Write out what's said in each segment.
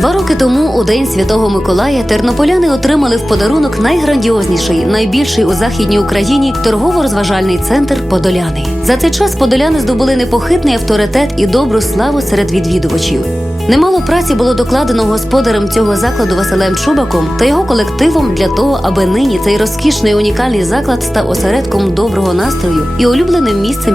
Два роки тому, у день Святого Миколая, тернополяни отримали в подарунок найграндіозніший, найбільший у західній Україні торгово-розважальний центр Подоляни. За цей час подоляни здобули непохитний авторитет і добру славу серед відвідувачів. Немало праці було докладено господарем цього закладу Василем Чубаком та його колективом для того, аби нині цей розкішний унікальний заклад став осередком доброго настрою і улюбленим місцем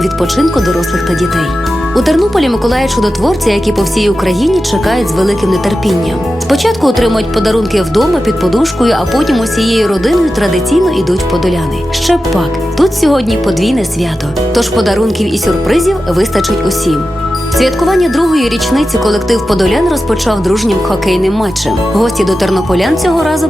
відпочинку дорослих та дітей. У Тернополі Миколая чудотворці, які по всій Україні чекають з великим нетерпінням. Спочатку отримують подарунки вдома під подушкою, а потім усією родиною традиційно йдуть в подоляни. Ще пак тут сьогодні подвійне свято. Тож подарунків і сюрпризів вистачить усім. Святкування другої річниці колектив Подолян розпочав дружнім хокейним матчем. Гості до тернополян цього разу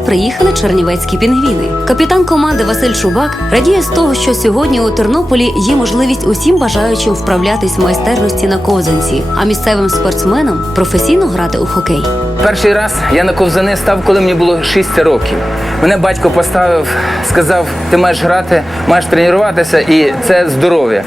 приїхали чернівецькі пінгвіни. Капітан команди Василь Шубак радіє з того, що сьогодні у Тернополі є можливість усім бажаючим вправлятись в майстерності на ковзанці, а місцевим спортсменам професійно грати у хокей. Перший раз я на ковзани став, коли мені було 6 років. Мене батько поставив, сказав: ти маєш грати, маєш тренуватися, і це здоров'я.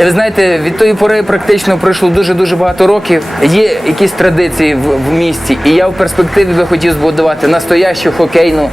І ви знаєте, від тої пори практично пройшло дуже дуже багато років. Є якісь традиції в, в місті, і я в перспективі би хотів збудувати настоящу хокейну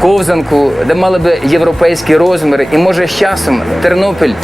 ковзанку, де мали би європейські розміри. І може з часом Тернопіль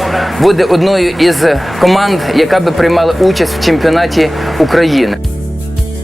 буде одною із команд, яка би приймала участь в чемпіонаті України.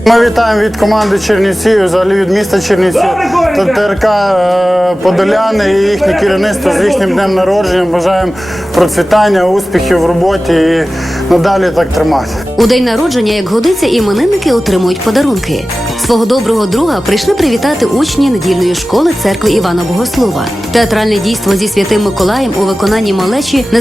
Ми вітаємо від команди Чернівців, взагалі від міста Чернівців ТРК е, Подоляни і їхнє керівництво з їхнім днем народження. Бажаємо процвітання, успіхів в роботі і надалі так тримати. У день народження, як годиться, іменинники отримують подарунки. Свого доброго друга прийшли привітати учні недільної школи церкви Івана Богослова. Театральне дійство зі святим Миколаєм у виконанні малечі не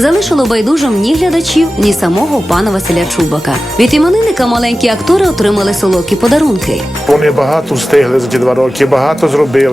залишило байдужим ні глядачів, ні самого пана Василя Чубака. Від іменинника маленькі актори отримали солодкі подарунки. Вони багато встигли за ті два роки, багато зробили.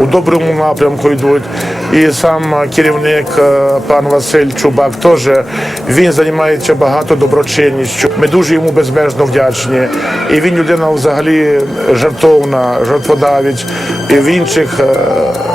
У доброму напрямку йдуть. І сам е, керівник е, пан Василь Чубак теж він займається багато доброчинністю. Ми дуже йому безмежно вдячні. І він людина взагалі жартовна, жертводавець. І в інших е,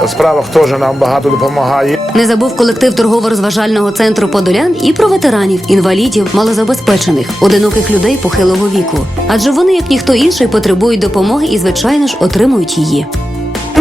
справах теж нам багато допомагає. Не забув колектив торгово-розважального центру Подолян і про ветеранів, інвалідів, малозабезпечених, одиноких людей похилого віку. Адже вони, як ніхто інший, потребують допомоги і, звичайно ж, отримують її.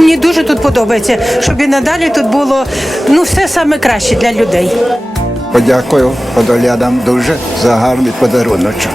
Мені дуже тут подобається, щоб і надалі тут було ну все саме краще для людей. Подякую подолядам дуже за гарний подаруночок.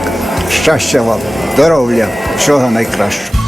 Щастя вам, здоров'я, всього найкращого.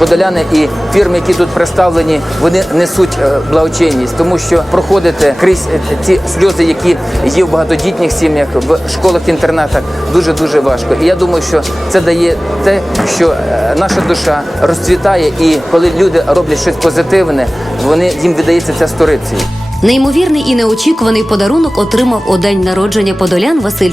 Подоляни і фірми, які тут представлені, вони несуть е, благочинність, тому що проходити крізь ці ті сльози, які є в багатодітніх сім'ях, в школах-інтернатах, дуже дуже важко. І я думаю, що це дає те, що е, наша душа розцвітає, і коли люди роблять щось позитивне, вони їм віддається ця сторицею. Неймовірний і неочікуваний подарунок отримав у день народження подолян Василь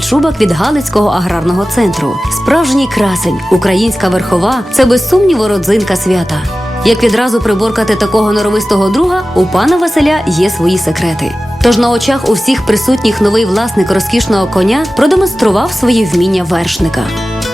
Шубак від Галицького аграрного центру. Справжній красень, українська верхова це без сумніву родзинка свята. Як відразу приборкати такого норовистого друга, у пана Василя є свої секрети. Тож на очах у всіх присутніх новий власник розкішного коня продемонстрував свої вміння вершника.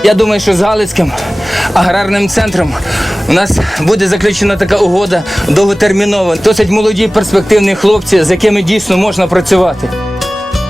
Я думаю, що з Галицьким аграрним центром у нас буде заключена така угода довготермінова. Досить молоді перспективні хлопці, з якими дійсно можна працювати.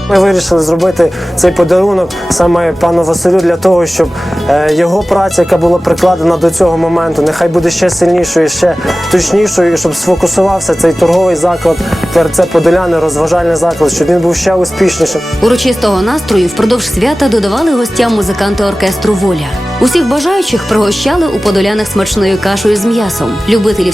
Ми вирішили зробити цей подарунок саме пану Василю для того, щоб е, його праця, яка була прикладена до цього моменту, нехай буде ще сильнішою, ще точнішою, щоб сфокусувався цей торговий заклад, ТРЦ Подоляни, розважальний заклад, щоб він був ще успішнішим. Урочистого настрою впродовж свята додавали гостям музиканти оркестру Воля. Усіх бажаючих пригощали у подолянах смачною кашею з м'ясом. Любителів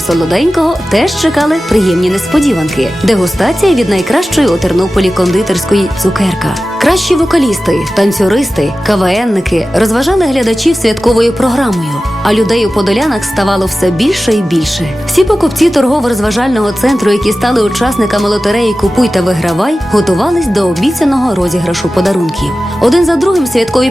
солоденького теж чекали приємні несподіванки. Дегустація від найкращої у Тернополі кондитерської цукерка. Кращі вокалісти, танцюристи, КВНники розважали глядачів святковою програмою. А людей у подолянах ставало все більше і більше. Всі покупці торгово-розважального центру, які стали учасниками лотереї Купуй та вигравай, готувались до обіцяного розіграшу подарунків. Один за другим святкові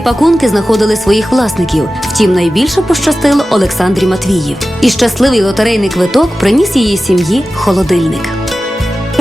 пакунки знаходили своїх власників. Втім, найбільше пощастило Олександрі Матвіїв. І щасливий лотерейний квиток приніс її сім'ї холодильник.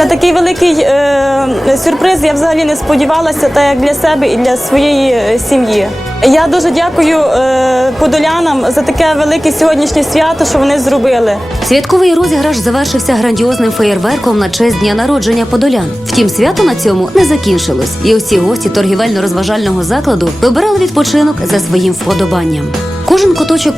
На такий великий е, сюрприз я взагалі не сподівалася, так як для себе і для своєї е, сім'ї. Я дуже дякую е, подолянам за таке велике сьогоднішнє свято, що вони зробили. Святковий розіграш завершився грандіозним феєрверком на честь дня народження подолян. Втім, свято на цьому не закінчилось, і усі гості торгівельно-розважального закладу вибирали відпочинок за своїм вподобанням. Кожен куточок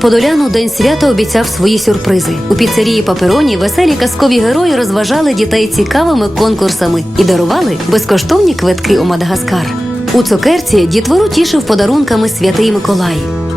Подолян у день свята обіцяв свої сюрпризи. У піцерії Папероні веселі казкові герої розважали дітей цікавими конкурсами і дарували безкоштовні квитки у Мадагаскар. У цукерці дітвору тішив подарунками святий Миколай.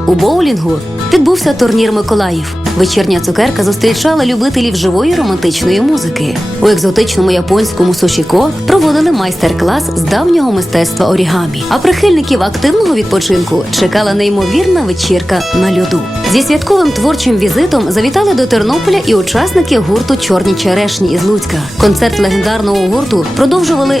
У боулінгу відбувся турнір Миколаїв. Вечірня цукерка зустрічала любителів живої романтичної музики. У екзотичному японському сушіко проводили майстер-клас з давнього мистецтва орігамі. А прихильників активного відпочинку чекала неймовірна вечірка на льоду. Зі святковим творчим візитом завітали до Тернополя і учасники гурту Чорні черешні із Луцька. Концерт легендарного гурту продовжували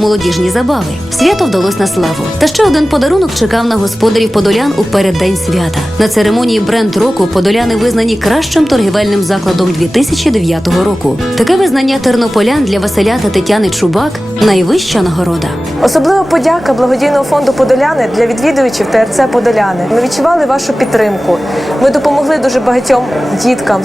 молодіжні забави. Свято вдалось на славу. Та ще один подарунок чекав на господарів подолян у переддень свята. На церемонії бренд року подоляни визнані кращим торгівельним закладом 2009 року. Таке визнання тернополян для Василя та Тетяни Чубак найвища нагорода. Особлива подяка благодійного фонду Подоляни для відвідувачів ТРЦ Подоляни. Ми відчували вашу підтримку. Ми допомогли дуже багатьом діткам,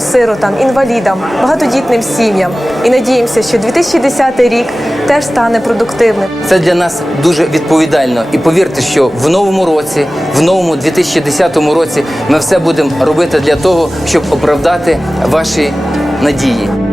сиротам, інвалідам, багатодітним сім'ям. І надіємося, що 2010 рік теж стане продуктивним. Це для нас дуже відповідально. І повірте, що в новому році, в новому 2010 році, ми все будемо робити для того, щоб оправдати ваші надії.